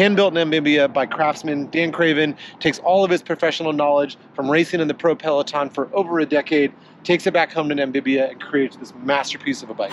hand built in Namibia by craftsman Dan Craven, takes all of his professional knowledge from racing in the pro peloton for over a decade, takes it back home to Namibia and creates this masterpiece of a bike.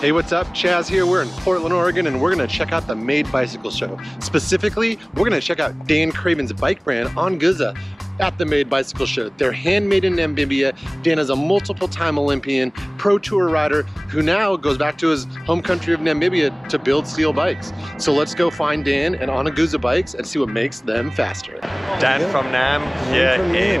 Hey, what's up? Chaz here. We're in Portland, Oregon, and we're gonna check out the Made Bicycle Show. Specifically, we're gonna check out Dan Craven's bike brand, Onguza, at the Made Bicycle Show. They're handmade in Namibia. Dan is a multiple time Olympian, pro tour rider who now goes back to his home country of Namibia to build steel bikes. So let's go find Dan and Onguza bikes and see what makes them faster. Dan Yeah. from Nam here from in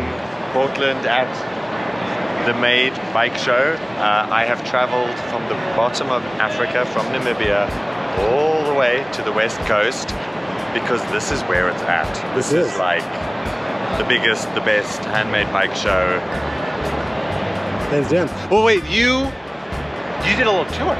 Nam. Portland at the Made Bike Show. Uh, I have traveled from the bottom of Africa, from Namibia, all the way to the west coast because this is where it's at. This is. is like the biggest, the best handmade bike show. Hands down. Well, wait, you you did a little tour,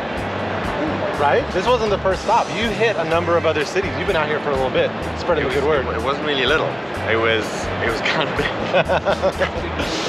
right? This wasn't the first stop. You hit a number of other cities. You've been out here for a little bit, spreading It the good word. it wasn't really little. It was it was kind of big.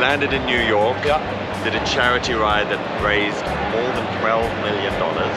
Landed in New York. Yeah. Did a charity ride that raised more than twelve million dollars.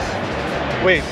Wait,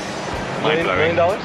million, million dollars?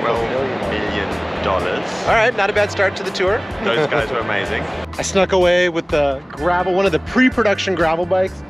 Twelve Million. million dollars. All right, not a bad start to the tour. Those guys were amazing. I snuck away with the gravel, one of the pre-production gravel bikes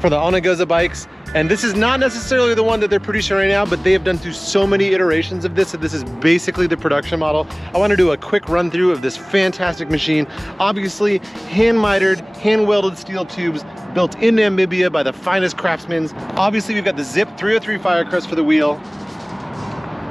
for the Onguza bikes. And this is not necessarily the one that they're producing right now, but they have done through so many iterations of this that this is basically the production model. I want to do a quick run through of this fantastic machine. Obviously, hand mitered, hand welded steel tubes built in Namibia by the finest craftsmen. Obviously, we've got the Zipp 303 Firecrest for the wheel.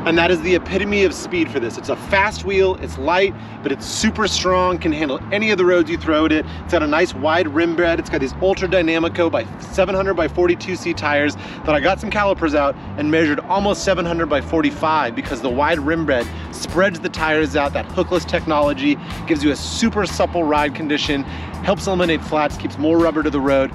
And that is the epitome of speed for this. It's a fast wheel, it's light, but it's super strong, can handle any of the roads you throw at it. It's got a nice wide rim bed. It's got these Ultra Dynamico by 700 by 42C tires that I got some calipers out and measured almost 700 by 45 because the wide rim bed spreads the tires out. That hookless technology gives you a super supple ride condition, helps eliminate flats, keeps more rubber to the road.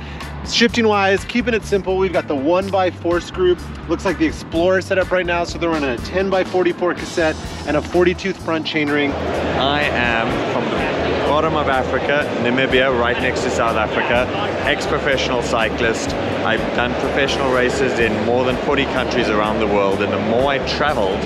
Shifting wise, keeping it simple, we've got the one by four screw. Looks like the Explorer set up right now, so they're running a 10 by 44 cassette and a 40 tooth front chainring. I am from the bottom of Africa, Namibia, right next to South Africa. Ex-professional cyclist. I've done professional races in more than 40 countries around the world, and the more I traveled,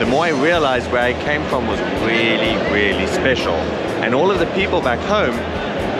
the more I realized where I came from was really, really special. And all of the people back home,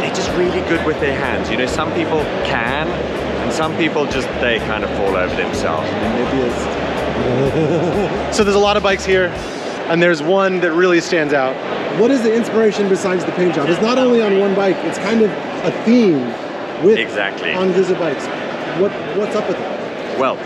they're just really good with their hands. You know, some people can, and some people just, they kind of fall over themselves. So there's a lot of bikes here, and there's one that really stands out. What is the inspiration besides the paint job? It's not only on one bike, it's kind of a theme with Exactly. Onguza bikes. What What's up with it? Well,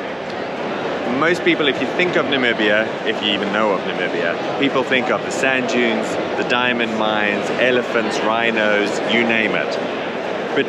most people, if you think of Namibia, if you even know of Namibia, people think of the sand dunes, the diamond mines, elephants, rhinos, you name it. But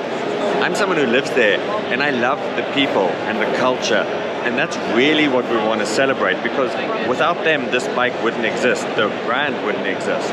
I'm someone who lives there and I love the people and the culture. And that's really what we want to celebrate because without them, this bike wouldn't exist. The brand wouldn't exist.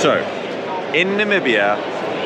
So, in Namibia,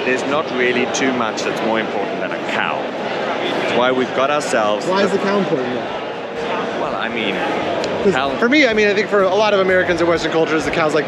there's not really too much that's more important than a cow. It's why we've got ourselves. Why is the cow important? Well, I mean, cow. For me, I mean, I think for a lot of Americans in Western cultures, the cow's like,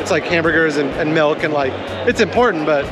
it's like hamburgers and, and milk, and like, it's important, but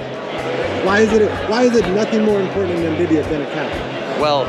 why is it? Why is it nothing more important in Namibia than a cow? Well,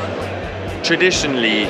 traditionally,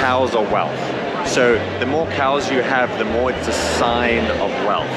cows are wealth. So the more cows you have, the more it's a sign of wealth.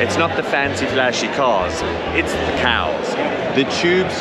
It's not the fancy, flashy cars, it's the cows. The tubes,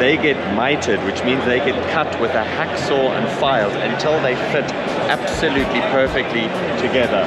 they get mitered, which means they get cut with a hacksaw and filed until they fit absolutely perfectly together.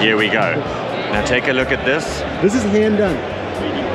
Here we go. Now take a look at this. This is hand done.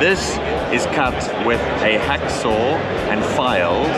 This is cut with a hacksaw and files.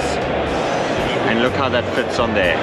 And look how that fits on there.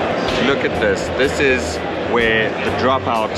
Look at this. This is where the dropout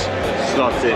slots in.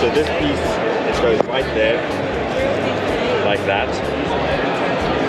So this piece, it goes right there, like that.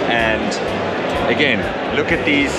And again, look at these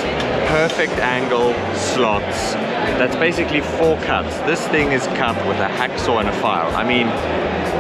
perfect angle slots. That's basically four cuts. This thing is cut with a hacksaw and a file. I mean,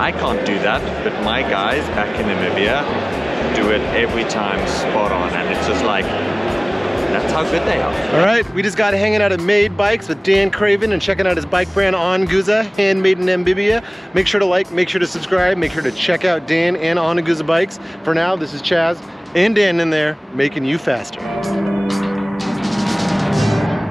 I can't do that, but my guys back in Namibia do it every time spot on. And it's just like, That's how good they are. All right, we just got hanging out at Made Bikes with Dan Craven and checking out his bike brand Onguza, handmade in Namibia. Make sure to like, make sure to subscribe, make sure to check out Dan and Onguza Bikes. For now, this is Chaz and Dan in there, making you faster.